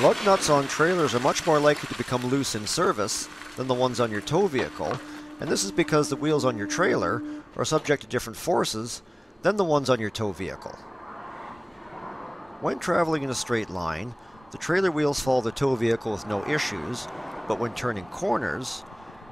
Lug nuts on trailers are much more likely to become loose in service than the ones on your tow vehicle, and this is because the wheels on your trailer are subject to different forces than the ones on your tow vehicle. When traveling in a straight line, the trailer wheels follow the tow vehicle with no issues, but when turning corners,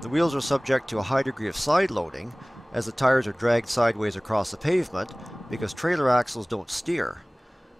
the wheels are subject to a high degree of side loading as the tires are dragged sideways across the pavement because trailer axles don't steer.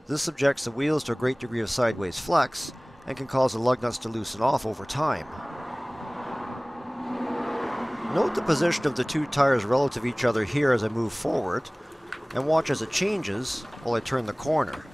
This subjects the wheels to a great degree of sideways flex and can cause the lug nuts to loosen off over time. Note the position of the two tires relative to each other here as I move forward, and watch as it changes while I turn the corner.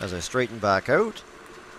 As I straighten back out,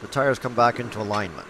the tires come back into alignment.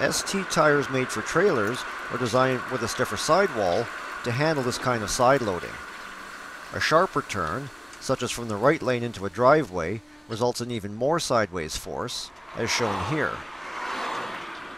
ST tires made for trailers are designed with a stiffer sidewall to handle this kind of side loading. A sharper turn, such as from the right lane into a driveway, results in even more sideways force, as shown here.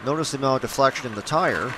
Notice the amount of deflection in the tire,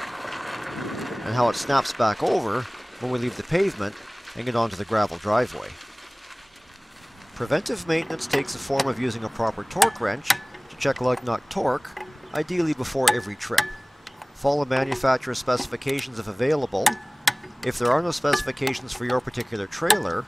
and how it snaps back over when we leave the pavement and get onto the gravel driveway. Preventive maintenance takes the form of using a proper torque wrench to check lug nut torque ideally before every trip. Follow manufacturer's specifications if available. If there are no specifications for your particular trailer,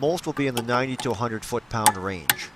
most will be in the 90 to 100 foot-pound range.